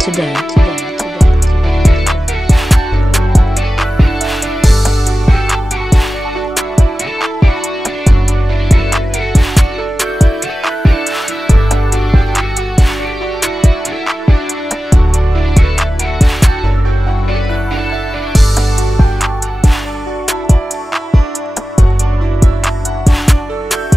today.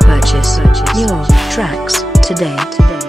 Purchase your tracks today. today.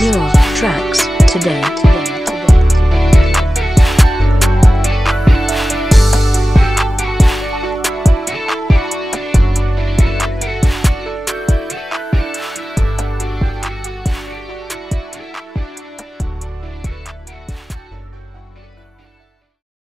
your tracks today.